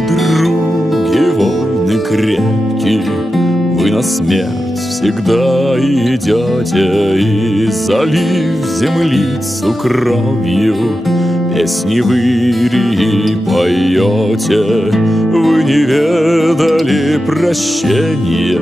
други, войны крепкие, Вы на смерть всегда идете, И залив землицу кровью, Песни выри поете. Вы не ведали прощения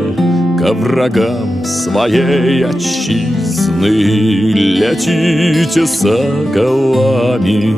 Ко врагам своей отчизны, Летите соколами,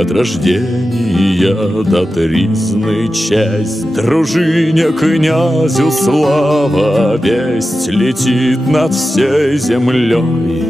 от рождения до тризны честь. Дружине князю слава Весть летит над всей землей.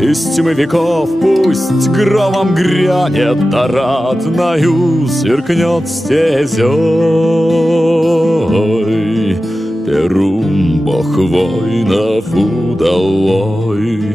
Из тьмы веков пусть громом грянет Да ратною сверкнет стезей. Перум бог воинов удалой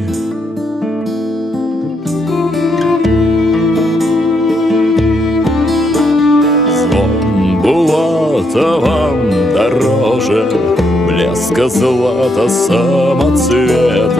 Булата вам дороже Блеска злата самоцветов.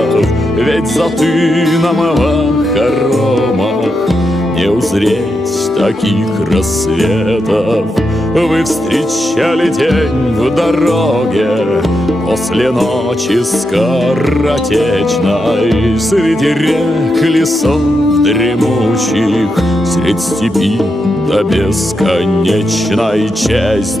Ведь за тыном в хоромах Не узреть таких рассветов Вы встречали день в дороге После ночи скоротечной. Среди рек, лесов дремучих Средь степи до бесконечной. Честь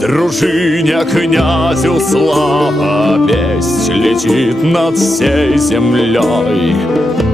Дружине князю слава Весть летит над всей землей.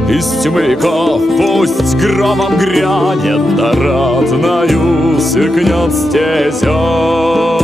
Из тьмы веков пусть громом грянет Да ратною сверкнет стезей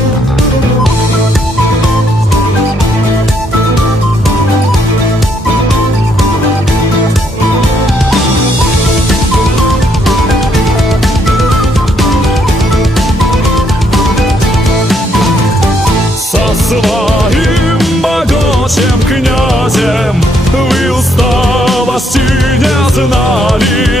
своим могучим князем. Вы усталости не знали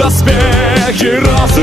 доспехи разрывали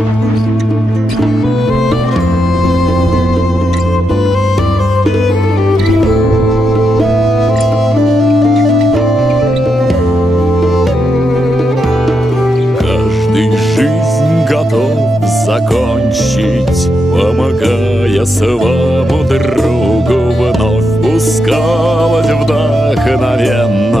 я своему другу вновь пускалась вдохновенно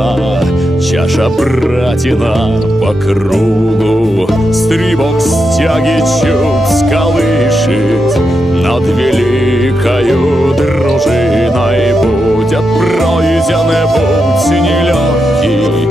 Чаша братина по кругу Стримок стяги чуть сколышит Над великою дружиной Будет пройден путь нелегкий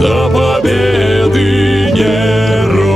До победы нерушим